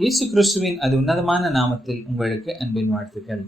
இயேசு கிறிஸ்துவின் அது உன்னதமான நாமத்தில் உங்களுக்கு அன்பின் வாழ்த்துக்கள்.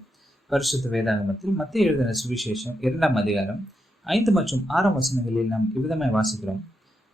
பரிசுத்த வேதாகமத்தில் மத்திய எழுதின சுவிசேஷம் இரண்டாம் அதிகாரம் ஐந்து மற்றும் ஆறாம் வசனங்களில் நாம் இவ்விதமாய் வாசிக்கிறோம்.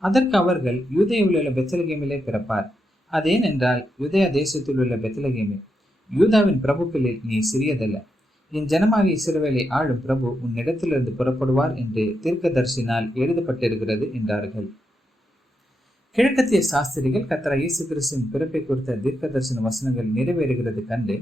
அதற்கு அவர்கள் யூதேயில் உள்ள பெத்தலகேமிலே பிறப்பார். அதேன் என்றால் யூதேய தேசத்தில் உள்ள பெத்தலகேமே யூதாவின் பிரபுக்களில் நீ சிறியதல்ல. என் ஜனமாகிய சிறுவேலை ஆளும் பிரபு உன்னிடத்திலிருந்து புறப்படுவார் என்று தீர்க்கதரிசினால் எழுதப்பட்டிருக்கிறது என்றார்கள். கிழக்கத்திய சாஸ்திரிகள் கத்தரா இயேசு கிறிஸ்துவின் பிறப்பை குறித்த தீர்க்க தரிசன வசனங்கள் நிறைவேறுகிறது கண்டு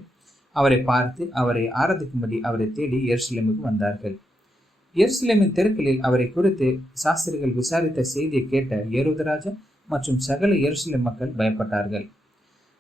அவரை பார்த்து அவரை ஆராதிக்கும்படி அவரை தேடி எருசலேமுக்கு வந்தார்கள். எருசலேமின் தெருக்களில் அவரை குறித்து சாஸ்திரிகள் விசாரித்த செய்தியை கேட்ட ஏரோதராஜா மற்றும் சகல எருசலேம் மக்கள் பயப்பட்டார்கள்.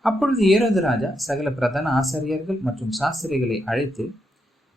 அப்பொழுது ஏரோதராஜா சகல பிரதான ஆசிரியர்கள் மற்றும் சாஸ்திரிகளை அழைத்து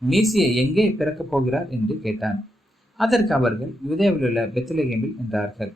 மீசியை எங்கே பிறக்கப் போகிறார்? என்று கேட்டான். அதற்கு அவர்கள் யுதேவில் பெத்திலகேமில் என்றார்கள்.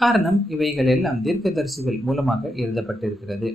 காரணம் இவைகள் எல்லாம் தீர்க்கதரிசிகள் மூலமாக எழுதப்பட்டிருக்கிறது.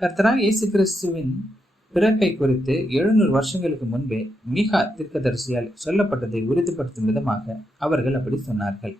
கர்த்தராக இயேசு கிறிஸ்துவின் பிறப்பை குறித்து எழுநூறு வருஷங்களுக்கு முன்பே மிகா தீர்க்கதரிசியால் சொல்லப்பட்டதை உறுதிப்படுத்தும் விதமாக அவர்கள் அப்படி சொன்னார்கள்.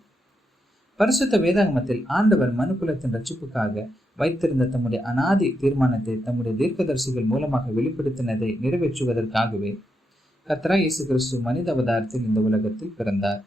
பரிசுத்த வேதாகமத்தில் ஆண்டவர் மனுக்குலத்தின் ரட்சிப்புக்காக வைத்திருந்த தம்முடைய அனாதி தீர்மானத்தை தம்முடைய தீர்க்கதரிசிகள் மூலமாக வெளிப்படுத்தினதை நிறைவேற்றுவதற்காகவே கத்ரா இயேசு கிறிஸ்து மனித அவதாரத்தில் இந்த உலகத்தில் பிறந்தார்.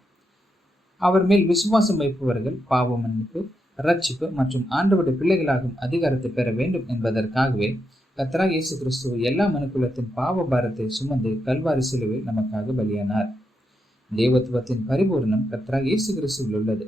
அவர் மேல் விசுவாசம் வைப்பவர்கள் பாவ மன்னிப்பு ரட்சிப்பு மற்றும் ஆண்டவருடைய பிள்ளைகளாகும் அதிகாரத்தை பெற வேண்டும் என்பதற்காகவே கத்ரா இயேசு கிறிஸ்துவ எல்லா மனுக்குலத்தின் பாவ பாரத்தை சுமந்து கல்வாரி சிலுவை நமக்காக பலியானார். தேவத்துவத்தின் பரிபூர்ணம் கத்ரா இயேசு கிறிஸ்துவில் உள்ளது.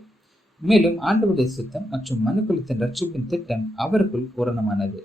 மேலும் ஆண்டவருடைய சித்தம் மற்றும் மனுக்குலத்தின் ரட்சிப்பின் திட்டம் அவருக்குள் பூரணமானது.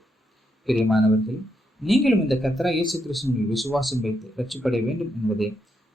பிரியமானவர்கள் நீங்களும் இந்த கத்ரா இயேசு கிறிஸ்துவில் விசுவாசம் வைத்து ரட்சிப்படைய வேண்டும் என்பதே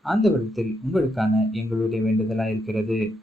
ஆண்டவரத்தில் உங்களுக்கான எங்களுடைய வேண்டுதலாயிருக்கிறது.